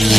Ayan,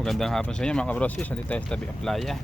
magandang hapon sa inyo mga kabrosis. Nandito tayo sa tabi ang playa.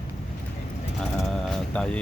Ah, tayo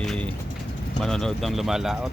manonood ng lumalaot.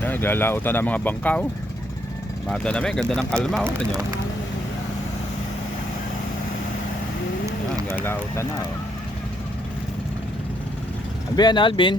Ayan, naglalaotan ng mga bangka oh. Mada namin, ganda ng kalma oh. Ito nyo. Ayan, na oh. Alvin, Alvin,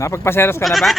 napagpaseros ka na ba?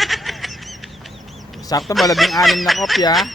Sakto mo, labing anim na kopya.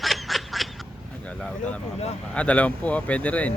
Naglalaotan ng mga bangka. Ah, dalawang po, oh. pwede rin.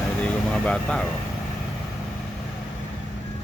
Naliligo mga bata oh.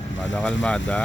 Kalmada kalmada.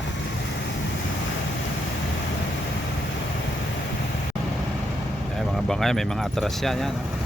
Eh, mga bangay, may mga atras yan. yan oh.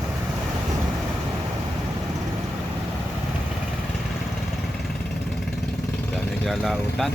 Dami galautan.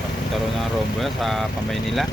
Papunta ro ng rombo sa pamay nila.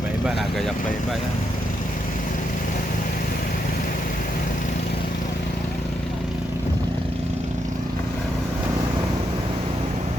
Iba iba, nagayak pa iba yan.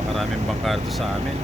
Maraming bangka dito sa amin.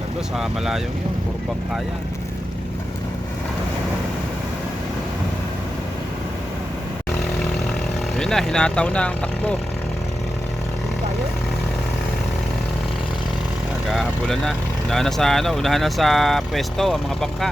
Ganda sa malayong yun, puro bangka Yun na, hinataw na ang takbo. Naghahabulan na. Unahan na sa ano, unahan na sa pwesto ang mga bangka.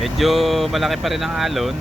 Medyo malaki pa rin ang alon.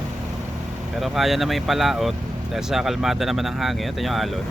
Pero kaya naman ipalaot dahil sa kalmada naman ng hangin. Ito yung alon.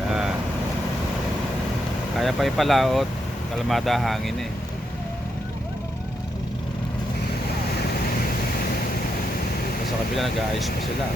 Yan. Kaya pa ipalaot, kalmada hangin eh. Sa kabila nag-aayos pa sila.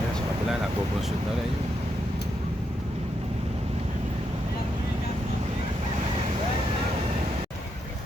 Ayan, sa kabila nagbubunsod na rin yun.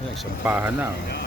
Ayan, sampahan na. Oh.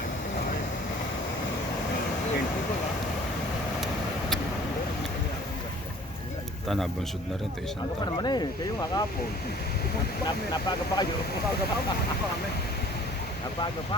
Ito, nabunsod na rin. Ito, isang Ano pa tan. naman eh, kayo nga kapon. Nap- Napaga pa kayo. Napaga pa. Napaga pa.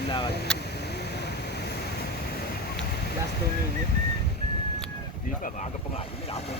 Lang kayo. Last two minutes. Di pa, maaga pa nga yun. Kapon.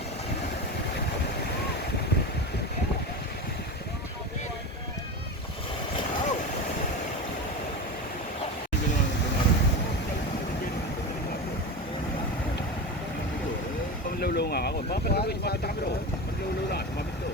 Panglulaw nga ako. Baka panglulaw, sumabit kami ro. Panglulaw lang, sumabit ko.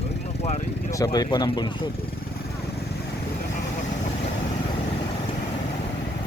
Yung mga quarry, kinukuha Sabay pa ng bunsod.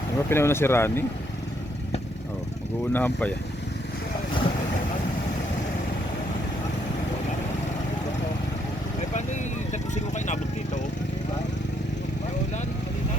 Di ba pinauna si Rani? Oh, mag-uunahan pa yan. Eh, paano yung sa kusino kayo nabot dito? Ay, ulan, halina.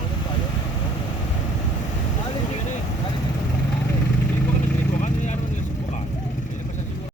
Alin yun eh. Hindi ko kami sinibukan. Ano nangyari nila sa buka? Hindi na pa siya siguro.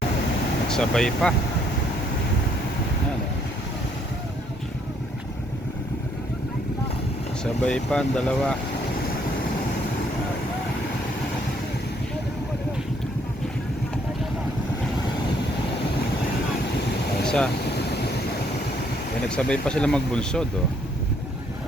Nagsabay pa. Oh. Sabay pa ang dalawa. Isa. Kaya nagsabay pa sila magbunsod, oh.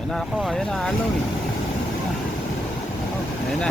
Ayun na ako, ayun na, aloy. Ayun na.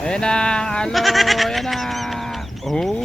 Ayun na, alo, ayun na. Oh.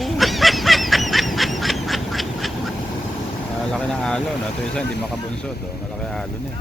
Malaki ng alon. Ito isa hindi makabunsod. Oh. Malaki alon eh.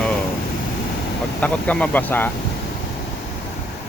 Oh. Pag takot ka mabasa,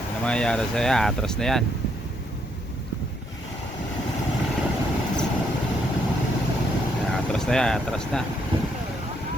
ano mangyayari sa'yo? Atras na yan. Atras na yan. Atras na.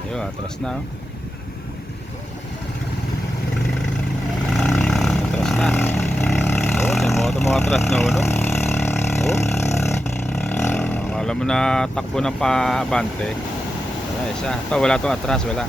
Ayun, atras na. Oh. Atras na. Oh, may moto mga atras na ulo. Oh. Akala mo na takbo ng paabante. Wala isa. Ito, wala to atras, wala.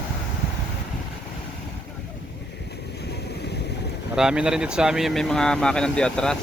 Marami na rin dito sa amin may mga makinang di atras.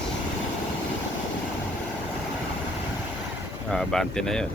Ah, abante na yun.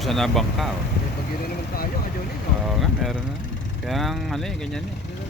Naubusan na ang bangka oh. Na naman tayo, Ajolin. No? Oo nga, meron na. Kaya ano eh, ganyan eh. Ano.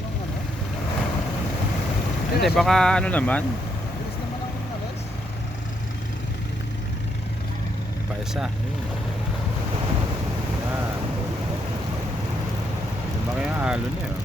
Hindi, baka ano naman, Bilis naman ang alas. pa isa. Ayun. Yan. Lumaki ang alon niya oh.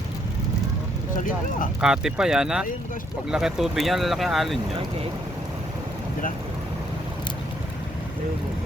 Sa dito na. Kati pa yan ha. Guys. Pag laki tubig yan, lalaki alon niya. Okay. Tira. Ayun.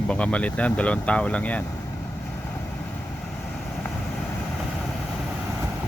Yung baka malit na yan, dalawang tao lang yan.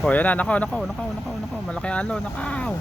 Oh, yan na, nakaw, nakaw, nakaw, nakaw, nakaw, malaki alon, nakaw.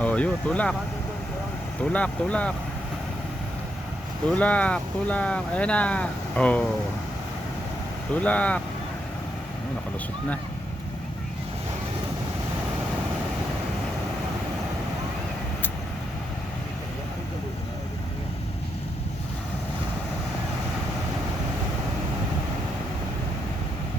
Oh, yun, tulak. Tulak, tulak. Tulak, tulak. Ayan na. Oh. Tulak. Oh, nakalusot na.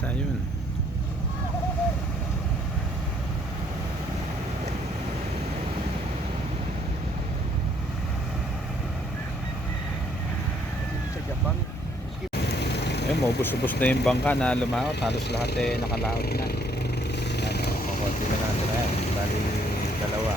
Paisa yun. Sa Japan. Ayun, maubos-ubos na yung bangka na lumaot. Halos lahat eh nakalaot na. Yan, oh, kukunti na natin na yan. Bali, dalawa.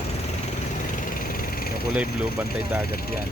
Yung kulay blue, bantay dagat yan.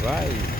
Bye-bye.